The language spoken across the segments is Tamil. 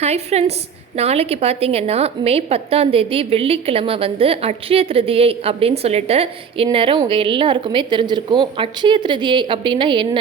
ஹாய் ஃப்ரெண்ட்ஸ் நாளைக்கு பார்த்தீங்கன்னா மே பத்தாம் தேதி வெள்ளிக்கிழமை வந்து அட்சய திருதியை அப்படின்னு சொல்லிட்டு இந்நேரம் உங்கள் எல்லாருக்குமே தெரிஞ்சிருக்கும். அட்சய திருதியை அப்படின்னா என்ன?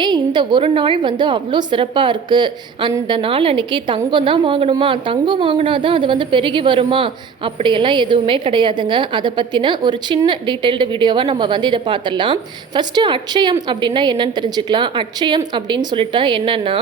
ஏன் இந்த ஒரு நாள் வந்து அவ்வளோ சிறப்பாக இருக்குது அந்த நாள் அன்னைக்கு தங்கம் தான் வாங்கணுமா? தங்கம் வாங்கினா தான் அது வந்து பெருகி வருமா? அப்படியெல்லாம் எதுவுமே கிடையாதுங்க. அதை பற்றின ஒரு சின்ன டீட்டெயில்டு வீடியோவாக நம்ம வந்து இதை பார்த்துடலாம் ஃபஸ்ட்டு அட்சயம் அப்படின்னா என்னன்னு தெரிஞ்சுக்கலாம். அட்சயம் அப்படின்னு சொல்லிட்டா என்னன்னா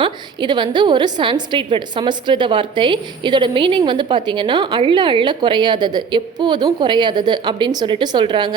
இது வந்து ஒரு சான்ஸ்கிரிட் வேர்டு சமஸ்கிருத வார்த்தை. இதோட மீனிங் வந்து பார்த்தீங்கன்னா அள்ள அள்ள குறையாதது. எப்போதும் குறையாதது அப்படின்னு சொல்லிட்டு சொல்கிறாங்க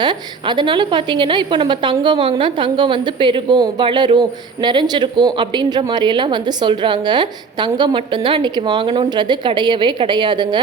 அதனால் பார்த்தீங்கன்னா இப்போ நம்ம தங்கம் வாங்கினா தங்கம் வந்து பெருகும் வளரும் நிறைஞ்சிருக்கும் அப்படின்ற மாதிரியெல்லாம் வந்து சொல்கிறாங்க தங்கம் மட்டும்தான் இன்றைக்கி வாங்கணுன்றது கிடையவே கிடையாதுங்க.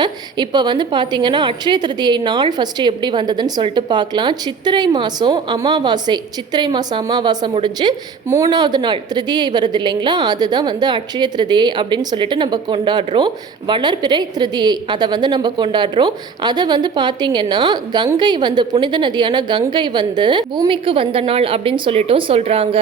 இப்போ வந்து பார்த்தீங்கன்னா அட்சய திருதியை நாள் ஃபஸ்ட்டு எப்படி வந்ததுன்னு சொல்லிட்டு பார்க்கலாம் சித்திரை மாதம் அமாவாசை சித்திரை மாதம் அமாவாசை முடிஞ்சு மூணாவது நாள் திருதியை வருது இல்லைங்களா? அதுதான் வந்து அட்சய திருதியை அப்படின்னு சொல்லிட்டு நம்ம கொண்டாடுறோம். வளர் பிறை திருதியை அதை வந்து நம்ம கொண்டாடுறோம். அதை வந்து பார்த்தீங்கன்னா கங்கை வந்து புனித நதியான கங்கை வந்து பூமிக்கு வந்த நாள் அப்படின்னு சொல்லிட்டும் சொல்கிறாங்க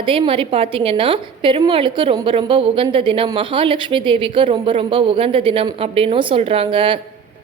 அதே மாதிரி பார்த்தீங்கன்னா பெருமாளுக்கு ரொம்ப ரொம்ப உகந்த தினம் மகாலட்சுமி தேவிக்கு ரொம்ப ரொம்ப உகந்த தினம் அப்படின்னும் சொல்கிறாங்க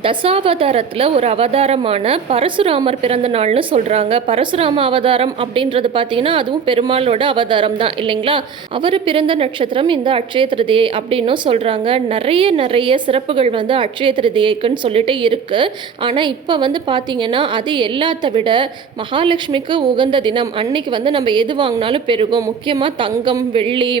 தசாவதாரத்தில் ஒரு அவதாரமான பரசுராமர் பிறந்த நாள்னு சொல்கிறாங்க பரசுராம அவதாரம் அப்படின்றது பார்த்தீங்கன்னா அதுவும் பெருமாளோட அவதாரம் தான் இல்லைங்களா? அவர் பிறந்த நட்சத்திரம் இந்த அட்சய திருதியை அப்படின்னும் சொல்கிறாங்க நிறைய நிறைய சிறப்புகள் வந்து அட்சய திருதியைக்குன்னு சொல்லிட்டு இருக்குது ஆனால் இப்போ வந்து பார்த்தீங்கன்னா அது எல்லாத்த விட மகாலட்சுமிக்கு உகந்த தினம். அன்னைக்கு வந்து நம்ம எது வாங்கினாலும் பெருகும். முக்கியமாக தங்கம் வெள்ளி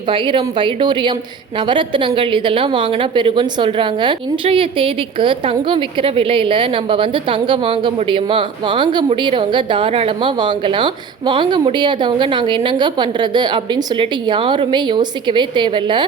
வைரம் வைடூரியம் நவரத்னங்கள் இதெல்லாம் வாங்கினா பெருகும்னு சொல்கிறாங்க இன்றைய தேதிக்கு தங்கம் விற்கிற விலையில் நம்ம வந்து தங்கம் வாங்க முடியுமா? வாங்க முடிகிறவங்க தாராளமாக வாங்கலாம். வாங்க முடியாதவங்க நாங்கள் என்னங்க பண்ணுறது அப்படின்னு சொல்லிட்டு யாருமே யோசிக்கவே தேவையில்லை.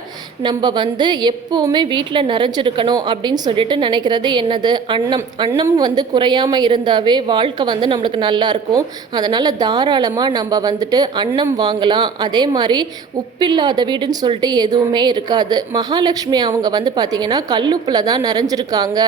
நம்ம வந்து எப்போவுமே வீட்டில் நிறைஞ்சிருக்கணும் அப்படின்னு சொல்லிட்டு நினைக்கிறது என்னது? அன்னம். அன்னம் வந்து குறையாமல் இருந்தாவே வாழ்க்கை வந்து நம்மளுக்கு நல்லா இருக்கும். அதனால் தாராளமாக நம்ம வந்துட்டு அன்னம் வாங்கலாம். அதே மாதிரி உப்பில்லாத வீடுன்னு சொல்லிட்டு எதுவுமே இருக்காது. மகாலட்சுமி அவங்க வந்து பார்த்திங்கன்னா கல்லுப்பில் தான் நிறைஞ்சிருக்காங்க.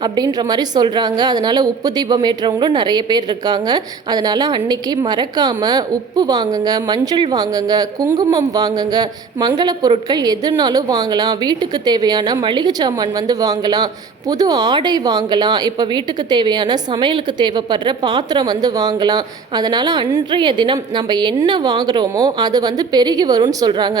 அப்படின்ற மாதிரி சொல்கிறாங்க அதனால் உப்பு தீபம் ஏற்றவங்களும் நிறைய பேர் இருக்காங்க. அதனால் அன்னைக்கு மறக்காமல் உப்பு வாங்குங்க மஞ்சள் வாங்குங்க குங்குமம் வாங்குங்க மங்கள பொருட்கள் எதுனாலும் வாங்கலாம். வீட்டுக்கு தேவையான மளிகை சாமான் வந்து வாங்கலாம். புது ஆடை வாங்கலாம். இப்போ வீட்டுக்கு தேவையான சமையலுக்கு தேவைப்படுற பாத்திரம் வந்து வாங்கலாம். அதனால் அன்றைய தினம் நம்ம என்ன வாங்குகிறோமோ அது வந்து பெருகி வரும்னு சொல்கிறாங்க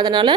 அதனால்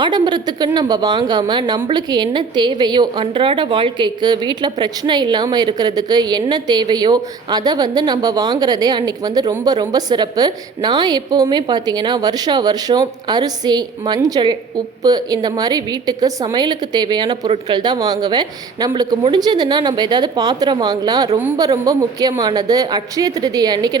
ஆடம்பரத்துக்குன்னு நம்ம வாங்காமல் நம்மளுக்கு என்ன தேவையோ அன்றாட வாழ்க்கைக்கு வீட்டில் பிரச்சனை பிரச்சனை இல்லாமல் இருக்கிறதுக்கு என்ன தேவையோ அதை வந்து நம்ம வாங்குறதே அன்னைக்கு வந்து ரொம்ப ரொம்ப சிறப்பு. நான் எப்போவுமே பார்த்தீங்கன்னா வருஷா வருஷம் அரிசி மஞ்சள் உப்பு இந்த மாதிரி வீட்டுக்கு சமையலுக்கு தேவையான பொருட்கள் தான் வாங்குவேன். நம்மளுக்கு முடிஞ்சதுன்னா நம்ம ஏதாவது பாத்திரம் வாங்கலாம். ரொம்ப ரொம்ப முக்கியமானது அட்சய திருதியை அன்னைக்கு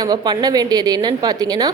நம்ம பண்ண வேண்டியது என்னன்னு பார்த்தீங்கன்னா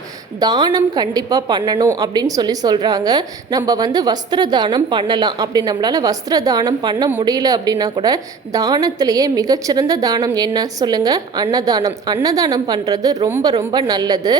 தானம் கண்டிப்பாக பண்ணணும் அப்படின்னு சொல்லி சொல்கிறாங்க நம்ம வந்து வஸ்திர தானம் பண்ணலாம். அப்படி நம்மளால் வஸ்திர தானம் பண்ண முடியல அப்படின்னா கூட தானத்தில் உலகத்திலேயே மிகச்சிறந்த தானம் என்ன? சொல்லுங்க. அன்னதானம். அன்னதானம் பண்ணுறது ரொம்ப ரொம்ப நல்லது.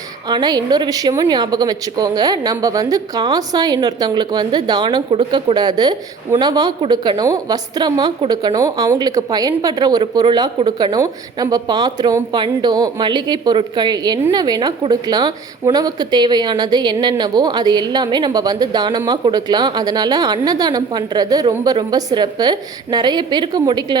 ஆனால் இன்னொரு விஷயமும் ஞாபகம் வச்சுக்கோங்க. நம்ம வந்து காசாக இன்னொருத்தவங்களுக்கு வந்து தானம் கொடுக்கக்கூடாது உணவாக கொடுக்கணும் வஸ்திரமாக கொடுக்கணும் அவங்களுக்கு பயன்படுற ஒரு பொருளாக கொடுக்கணும். நம்ம பாத்திரம் பண்டம் மளிகை பொருட்கள் என்ன வேணால் கொடுக்கலாம். உணவுக்கு தேவையானது என்னென்னவோ அது எல்லாமே நம்ம வந்து தானமாக கொடுக்கலாம். அதனால் அன்னதானம் பண்ணுறது ரொம்ப ரொம்ப சிறப்பு. நிறைய பேருக்கு முடிக்கல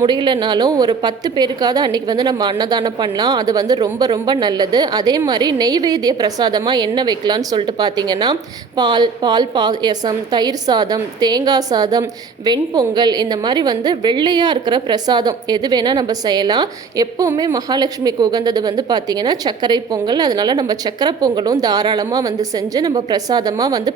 முடியல முடியலனாலும் ஒரு பத்து பேருக்காவது அன்றைக்கி வந்து நம்ம அன்னதானம் பண்ணலாம். அது வந்து ரொம்ப ரொம்ப நல்லது. அதே மாதிரி நெய்வேத்திய பிரசாதமாக என்ன வைக்கலாம்னு சொல்லிட்டு பார்த்தீங்கன்னா பால் பால் பாயசம் தயிர் சாதம் தேங்காய் சாதம் வெண்பொங்கல் இந்த மாதிரி வந்து வெள்ளையாக இருக்கிற பிரசாதம் எது வேணால் நம்ம செய்யலாம். எப்போவுமே மகாலட்சுமிக்கு உகந்தது வந்து பார்த்திங்கன்னா சர்க்கரை பொங்கல். அதனால் நம்ம சக்கரை பொங்கலும் தாராளமாக வந்து செஞ்சு நம்ம பிரசாதமாக வந்து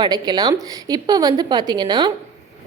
படைக்கலாம். இப்போ வந்து பார்த்திங்கன்னா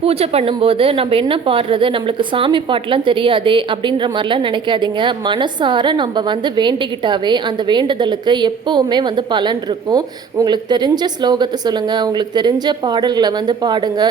பூஜை பண்ணும்போது நம்ம என்ன பாடுறது? நம்மளுக்கு சாமி பாட்டெலாம் தெரியாதே அப்படின்ற மாதிரிலாம் நினைக்காதீங்க. மனசார நம்ம வந்து வேண்டிக்கிட்டாவே அந்த வேண்டுதலுக்கு எப்போவுமே வந்து பலன் இருக்கும். உங்களுக்கு தெரிஞ்ச ஸ்லோகத்தை சொல்லுங்கள் உங்களுக்கு தெரிஞ்ச பாடல்களை வந்து பாடுங்க.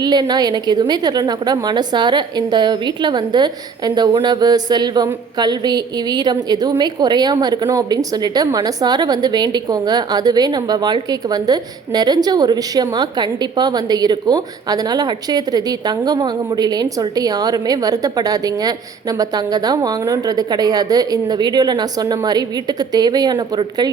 இல்லைன்னா எனக்கு எதுவுமே தெரிலனா கூட மனசார இந்த வீட்டில் வந்து இந்த உணவு செல்வம் கல்வி வீரம் எதுவுமே குறையாமல் இருக்கணும் அப்படின்னு சொல்லிட்டு மனசார வந்து வேண்டிக்கோங்க. அதுவே நம்ம வாழ்க்கைக்கு வந்து நிறைஞ்ச ஒரு விஷயமா கண்டிப்பாக வந்து இருக்கும். அதனால் அட்சய திருதி தங்கம் வாங்க முடியலேன்னு சொல்லிட்டு யாருமே வருத்தப்படாதீங்க. நம்ம தங்க தான் வாங்கணுன்றது கிடையாது. இந்த வீடியோவில் நான் சொன்ன மாதிரி வீட்டுக்கு தேவையான பொருட்கள்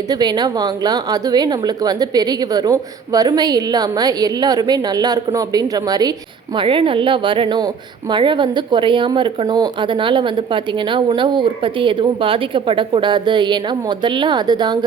எது வேணால் வாங்கலாம். அதுவே நம்மளுக்கு வந்து பெருகி வரும். வறுமை இல்லாமல் எல்லாருமே நல்லா இருக்கணும் அப்படின்ற மாதிரி மழை நல்லா வரணும் மழை வந்து குறையாமல் இருக்கணும். அதனால் வந்து பார்த்திங்கன்னா உணவு உற்பத்தி எதுவும் பாதிக்கப்படக்கூடாது. ஏன்னா முதல்ல அதுதாங்க.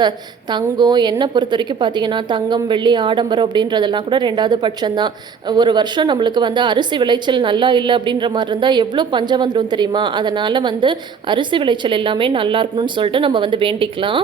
தங்கம் என்னை பொறுத்த வரைக்கும் பார்த்தீங்கன்னா தங்கம் வெள்ளி ஆடம்பரம் அப்படின்றதெல்லாம் கூட ரெண்டாவது பட்சம்தான். ஒரு வருஷம் நம்மளுக்கு வந்து அரிசி விளைச்சல் நல்லா இல்லை அப்படின்ற மாதிரி இருந்தால் எவ்வளோ பஞ்சம் வந்துடும் தெரியுமா? அதனால் வந்து அரிசி விளைச்சல் எல்லாமே நல்லா இருக்கணும்னு சொல்லிட்டு நம்ம வந்து வேண்டிக்கலாம்.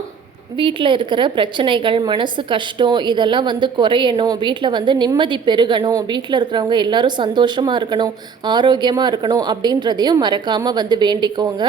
வீட்டில் இருக்கிற பிரச்சனைகள் மனசு கஷ்டம் இதெல்லாம் வந்து குறையணும். வீட்டில் வந்து நிம்மதி பெருகணும். வீட்டில் இருக்கிறவங்க எல்லாரும் சந்தோஷமாக இருக்கணும் ஆரோக்கியமாக இருக்கணும் அப்படின்றதையும் மறக்காமல் வந்து வேண்டிக்கோங்க.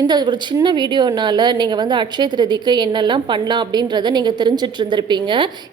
இந்த ஒரு சின்ன வீடியோனால நீங்கள் வந்து அட்சய திருதிக்கு என்னெல்லாம் பண்ணலாம் அப்படின்றத நீங்கள் தெரிஞ்சிட்டு இருந்திருப்பீங்க.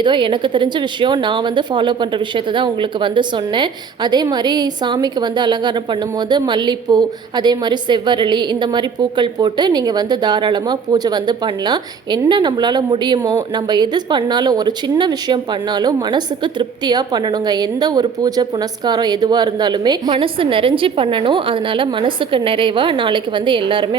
ஏதோ எனக்கு தெரிஞ்ச விஷயம் நான் வந்து ஃபாலோ பண்ணுற விஷயத்தை தான் உங்களுக்கு வந்து சொன்னேன். அதே மாதிரி சாமிக்கு வந்து அலங்காரம் பண்ணும்போது மல்லிப்பூ அதே மாதிரி செவ்வரளி இந்த மாதிரி பூக்கள் போட்டு நீங்கள் வந்து தாராளமாக பூஜை வந்து பண்ணலாம். என்ன நம்மளால முடியுமோ நம்ம எது பண்ணாலும் ஒரு சின்ன விஷயம் பண்ணாலும் மனசுக்கு திருப்தியாக பண்ணணுங்க. எந்த ஒரு பூஜை புனஸ்காரம் எதுவாக இருந்தாலுமே மனசு நிறைஞ்சு பண்ணணும். அதனால மனசுக்கு நிறைவாக நாளைக்கு வந்து எல்லாருமே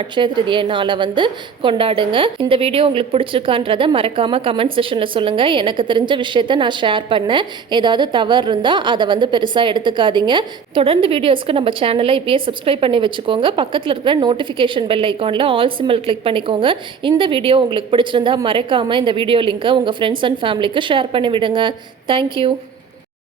அட்சய திருதியை நாளை வந்து கொண்டாடுங்க. இந்த வீடியோ உங்களுக்கு பிடிச்சிருக்கான்றதை மறக்காமல் கமெண்ட் செஷனில் சொல்லுங்கள் எனக்கு தெரிஞ்ச விஷயத்த நான் ஷேர் பண்ணேன். ஏதாவது தவறு இருந்தால் அதை வந்து பெருசாக எடுத்துக்காதீங்க. தொடர்ந்து வீடியோஸ்க்கு நம்ம சேனலை இப்பயே சப்ஸ்கிரைப் பண்ணி வச்சுக்கோங்க. பக்கத்தில் இருக்கிற நோட்டிஃபிகேஷன் பெல் ஐக்கானில் ஆல் சிம்பிள் கிளிக் பண்ணிக்கோங்க. இந்த வீடியோ உங்களுக்கு பிடிச்சிருந்தா மறக்காமல் இந்த வீடியோ லிங்க்கை உங்கள் ஃப்ரெண்ட்ஸ் அண்ட் ஃபேமிலிக்கு ஷேர் பண்ணி விடுங்க தேங்க்யூ